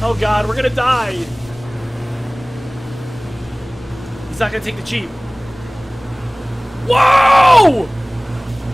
Oh god, we're gonna die. He's not gonna take the jeep. Whoa!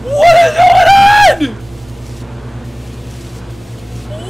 What is going on?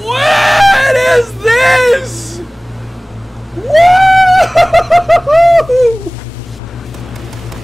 What is this? Woo!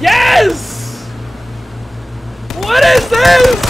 Yes! What is this?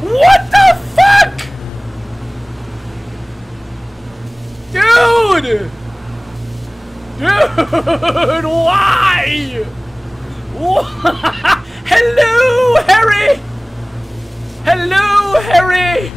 What the fuck? Dude! Dude, why? Hello, Harry! Hello, Harry!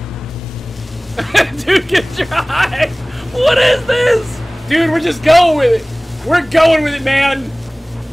Dude, get your eye! What is this? Dude, we're just going with it. We're going with it, man.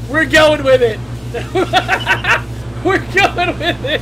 We're going with it. we're going with it.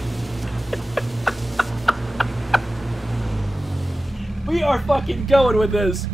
we are fucking going with this.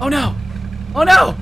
Oh no! Oh no!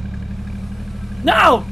No!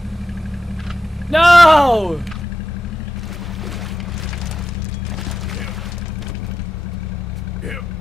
No!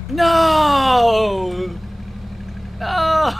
No! No!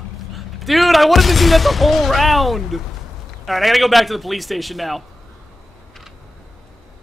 Dude, I wanted to do that the whole round! Alright, I gotta go back to the police station now.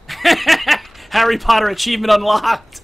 Harry Potter achievement unlocked!